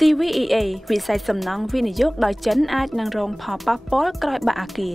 CVEA វិស័យសំណង់វិនិយោគដោយចិនអាចនឹងរងផលប៉ះពាល់ក្រោយបាក់អាគារ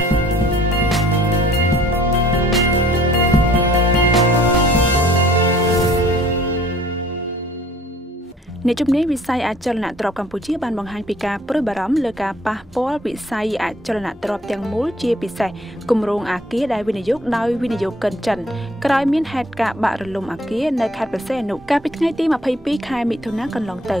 អ្នកជំនាញវិស័យអចលនទ្រព្យកម្ពុជាបានបង្ហាញពីការព្រួយបារម្ភលើការប៉ះពាល់វិស័យអចលនទ្រព្យទាំងមូលជាពិសេសគម្រោងអាគារដែលវិនិយោគដោយវិនិយោគកិនចិនក្រោយមានហេតុការណ៍បាក់រលំអាគារនៅខេត្តព្រះសីហនុកាលពីថ្ងៃទី22ខែមិថុនាកន្លងទៅ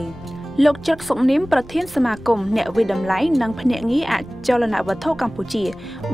លោកចឹកសុកនីមប្រធានសមាគមអ្នកវិដំឡៃនិងភ្នាក់ងារអចលនវត្ថុកម្ពុជា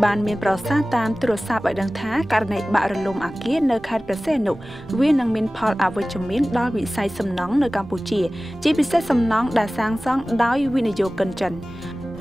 បានមានប្រសាសន៍តាមទូរស័ព្ទឲ្យដឹងថាករណីបាក់រលំអាគារនៅខេត្តព្រះសីហនុវានឹងមានផលអវិជ្ជមានដល់វិស័យសំណង់នៅកម្ពុជា ជាពិសេសសំណង់ដែលសាងសង់ដោយវិនិយោគិនចិន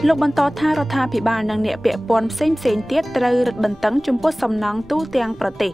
លោកបន្តថារដ្ឋាភិបាលនិងអ្នកពាក់ព័ន្ធផ្សេងផ្សេងទៀតត្រូវរឹតបន្តឹងចំពោះសំណង់ទូទាំងប្រទេស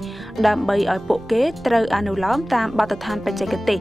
ដើម្បីឲ្យពួកគេត្រូវអនុលោមតាមបទដ្ឋានបច្ចេកទេស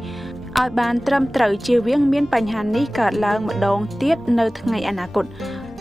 ឲ្យបានត្រឹមត្រូវជៀសវាងមានបញ្ហានេះកើតឡើងម្ដងទៀតនៅថ្ងៃអនាគត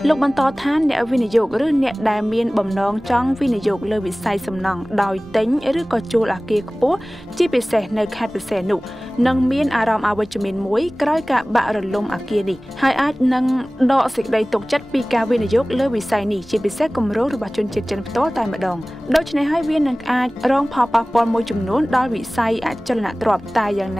លោកបន្តថាអ្នកវិនិយោគឬអ្នកដែលមានបំណងចង់វិនិយោគលើវិស័យសំណង់ដោយទិញឬក៏ជួលអគារខ្ពស់ជាពិសេសនៅខេត្តពិសេសនោះនឹងមានអារម្មណ៍អវិជ្ជមានមួយក្រោយការបាក់រលំអគារនេះហើយអាចនឹងដកសេចក្តីទុកចិត្តពីការវិនិយោគលើវិស័យនេះជាពិសេសគម្រោងរបស់ជនជាតិចិនផ្ទាល់តែម្ដងដូច្នេះហើយវានឹងអាចរងផលប៉ះពាល់មួយចំនួនដល់វិស័យអចលនទ្រព្យតែយ៉ាង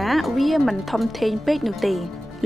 ណា វាមិនធំធេងពេកនោះទេ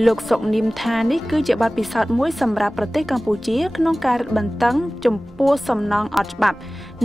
លោកសុកនីមថានេះគឺជាបទពិសោធន៍មួយសម្រាប់ប្រទេសកម្ពុជា ក្នុងការរឹតបន្តឹងចំពោះសំណង់អត់ច្បាប់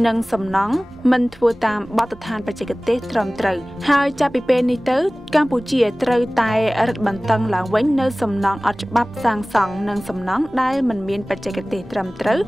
និងសំណង់មិនធ្វើតាមបទដ្ឋានបច្ចេកទេសត្រឹមត្រូវហើយចាប់ពីពេលនេះទៅកម្ពុជាត្រូវតែរឹតបន្តឹងឡើងវិញនៅសំណង់អត់ច្បាប់សាងសង់និងសំណង់ដែលមិនមានបច្ចេកទេសត្រឹមត្រូវ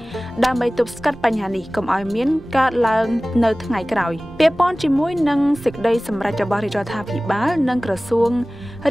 ដើម្បីទប់ស្កាត់បញ្ហានេះកុំឲ្យមានកើតឡើងនៅថ្ងៃក្រោយពាក់ព័ន្ធជាមួយនឹងសេចក្តីសម្រេចរបស់រាជរដ្ឋាភិបាល និងក្រសួង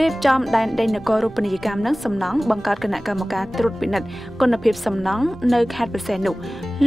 រៀបចំដែនដីនគររូបនីយកម្មនិងសំណង់បង្កើតគណៈកម្មការត្រួតពិនិត្យគុណភាពសំណង់នៅខេត្តបរសេនុ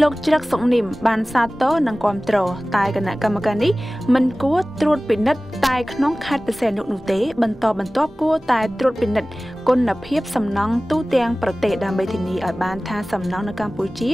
លោកជ្រឹកសុកនិមបានសាទរនិងគាំទ្រតែគណៈកម្មការនេះមិនគួរ ត្រួតពិនិត្យតែក្នុងខេត្តបរសេនុនោះទេ បន្តបន្ទាប់គួរតែត្រួតពិនិត្យគុណភាពសំណង់ទូទាំងប្រទេសដើម្បីធានាឲ្យបានថាសំណង់នៅកម្ពុជា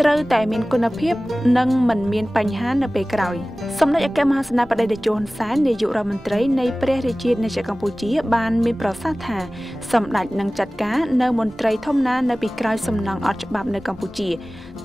ត្រូវតែមានគុណភាព និងមិនមានបញ្ហានៅពេលក្រោយសម្ដេចអគ្គមហាសេនាបតីតេជោហ៊ុនសែននាយករដ្ឋមន្ត្រីនៃព្រះរាជាណាចក្រកម្ពុជា បានមានប្រសាសន៍ថាសម្ដេចនឹងចាត់ការនៅមន្ត្រីធំណានៅពីក្រោយសំណង់អត់ច្បាប់នៅកម្ពុជា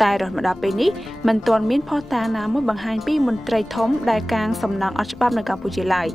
តែរហូតមកដល់ពេលនេះមិនទាន់មានផុសតាងណាមួយបង្ហាញពីមន្ត្រីធំដែលកាងសំណង់អត់ច្បាប់នៅកម្ពុជាឡើយ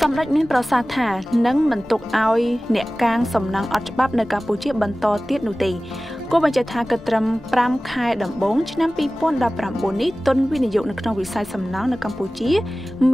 សម្ដេចមានប្រសាសន៍ថានឹងមិនទុកឲ្យអ្នកកាងសំណង់អត់ច្បាប់នៅកម្ពុជាបន្តទៀតនោះទេគួរបញ្ជាក់ថាគិតត្រឹម5ខែដំបូងឆ្នាំ2019នេះទុនវិនិយោគនៅក្នុងវិស័យសំណង់នៅកម្ពុជា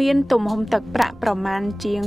មានទំហំទឹកប្រាក់ប្រមាណជាង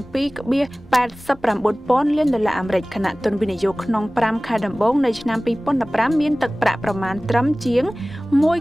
2.89លានដុល្លារអាមេរិកខណៈទុនវិនិយោគក្នុង5ខែដំបូងនៃឆ្នាំ2015មានទឹកប្រាក់ប្រមាណត្រឹមជាង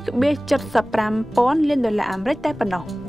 1.75ពាន់លានដុល្លារអាមេរិកតែប៉ុណ្ណោះ។